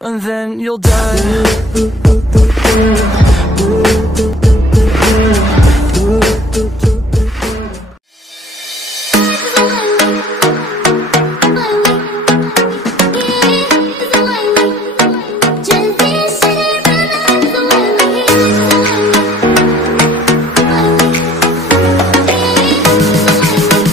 and then you'll die.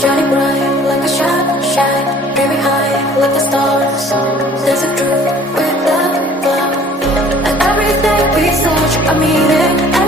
Shining bright like a shadow shine very high like the stars. There's a truth with love, And everything we search, I mean it.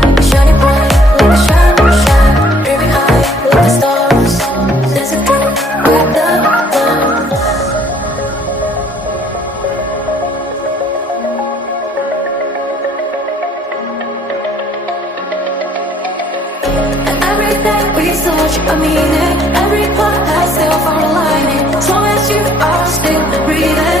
that we search a meaning Every part has self-aligning. As long as you are still breathing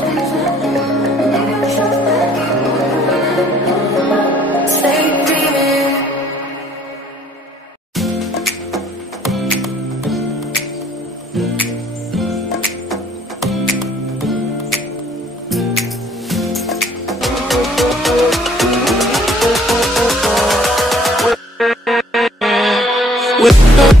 with